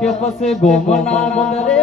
કે પછી ગોમના મંદરે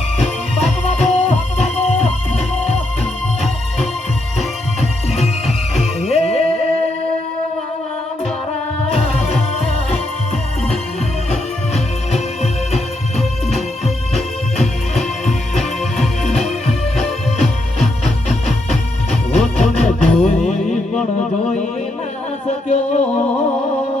લાગ્યો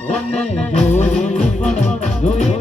તને જોઈ પણ જોઈ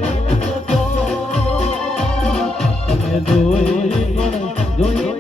તને જોઈ પણ જોઈ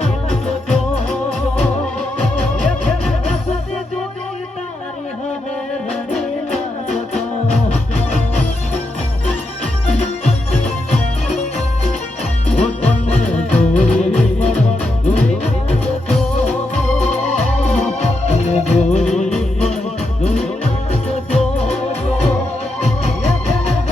તારી હવે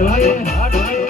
અટવાય અટવાય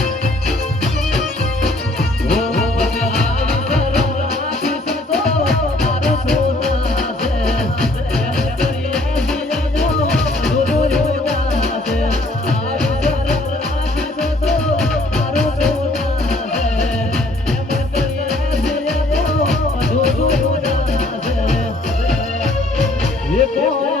એ તો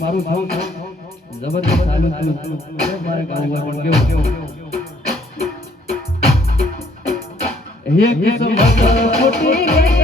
મારું સોંગ જબરદસ્ત ચાલુ હતું મારે ગાવું પણ કેવું? હે કિસ્મત ખોટી